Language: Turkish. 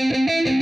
Müzik